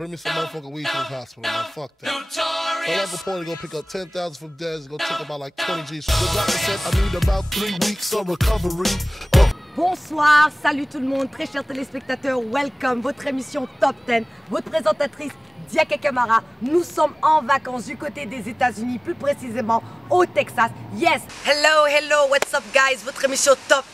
Bring me some motherfucking weed to the hospital, man. Fuck that. So I'm like to go pick up 10,000 from Dez, go take about like 20 G's. The doctor said I need about three weeks of recovery. But Bonsoir, salut tout le monde, très chers téléspectateurs, welcome, votre émission Top 10, votre présentatrice Diaka Kamara. Nous sommes en vacances du côté des États-Unis, plus précisément au Texas. Yes, hello, hello, what's up guys, votre émission Top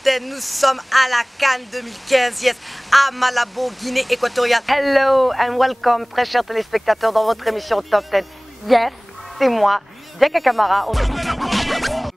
10, nous sommes à la Cannes 2015, yes, à Malabo, Guinée équatoriale. Hello and welcome, très chers téléspectateurs, dans votre émission Top 10. Yes, c'est moi, Diaka Kamara.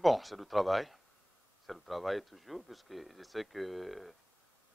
Bon, c'est du travail. C'est du travail toujours, puisque je sais que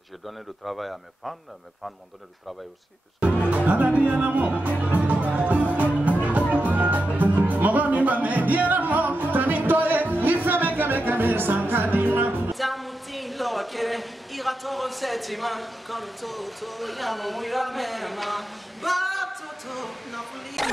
j'ai donné du travail à mes fans. Mes fans m'ont donné du travail aussi.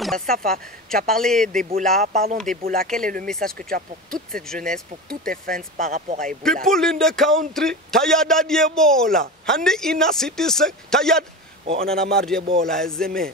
Puisque- Safa, tu as parlé d'Ebola, parlons d'Ebola. Quel est le message que tu as pour toute cette jeunesse, pour tous tes fans par rapport à Ebola? People in the country tired of Ebola. And the inner tired. Oh, on en a marre du Ebola, Zeme.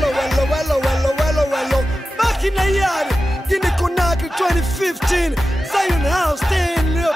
Wello, wello, wello, wello, wello, wello. Back in the yard, Guinea Conakry 2015. Zion House, stand up.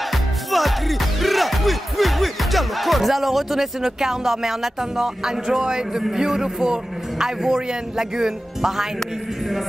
Factory, ra, oui, oui, oui. Diallo Koro. Nous allons retourner sur notre countdown, mais en attendant, enjoy the beautiful Ivorian lagoon behind me.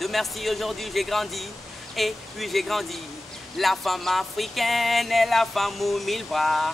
De merci, aujourd'hui j'ai grandi, et puis j'ai grandi. La femme africaine est la femme aux mille bras.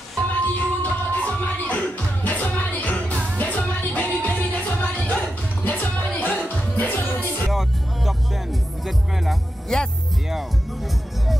Yes. Yo.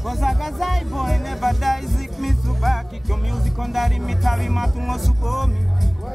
Koza gazai boy never die zik mi subaki Ko music ondari mi tavi matungo sukomi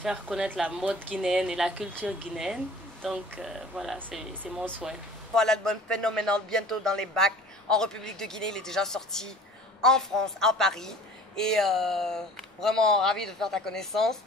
faire connaître la mode guinéenne et la culture guinéenne. Donc euh, voilà, c'est c'est mon souhait. Pour l'album Phénoménal bientôt dans les bacs en République de Guinée. Il est déjà sorti en France, à Paris. Et euh, vraiment ravi de faire ta connaissance.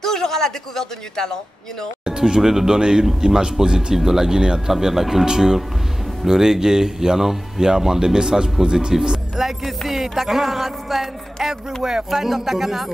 Toujours à la découverte de New Talent, you know. toujours de donner une image positive de la Guinée à travers la culture, le reggae, you know, il y a des messages positifs. Like you see, Takana has fans everywhere, fans of Takana.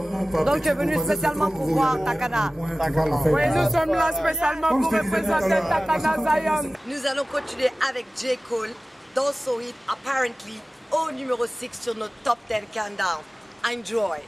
Donc tu es venu spécialement pour voir Takana. Oui, nous sommes là spécialement pour représenter Takana Zion Nous allons continuer avec J. Cole dans son hit Apparently au numéro 6 sur notre top 10 countdown. Enjoy.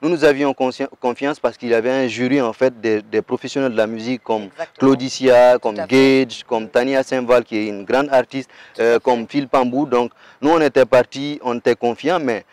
Nous nous avions confiance parce qu'il y avait un jury en fait des, des professionnels de la musique comme Exactement. Claudicia, comme. Gage, comme Tania Saint-Val qui est une grande artiste, euh, comme Phil Pambou. Donc nous on était partis, on était confiants, mais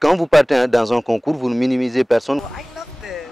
quand vous partez dans un concours, vous ne minimisez personne. Oh, I love this.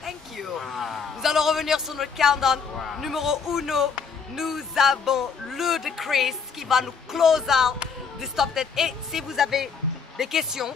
Thank you. Nous allons revenir sur notre countdown numéro 1. Nous avons Ludacris qui va nous close out this top 10. Et si vous avez des questions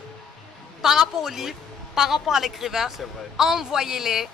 par rapport au livre, par rapport à l'écrivain, envoyez-les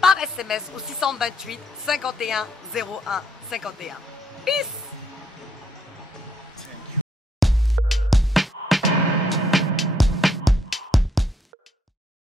par SMS au 628 51 01 51. Peace!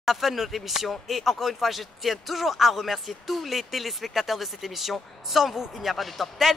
La fin de notre émission. Et encore une fois, je tiens toujours à remercier tous les téléspectateurs de cette émission. Sans vous, il n'y a pas de top 10.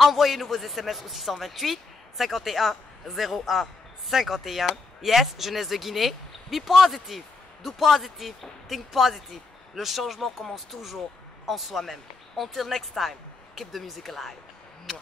Envoyez-nous vos SMS au 628 51 01 51. Yes, jeunesse de Guinée. Be positive. Do positive. Think positive. Le changement commence toujours en soi-même. Until next time, keep the music alive.